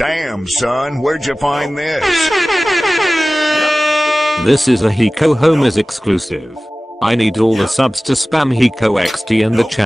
Damn, son, where'd you find this? This is a Hiko Homers exclusive. I need all the subs to spam Hiko XT in the chat.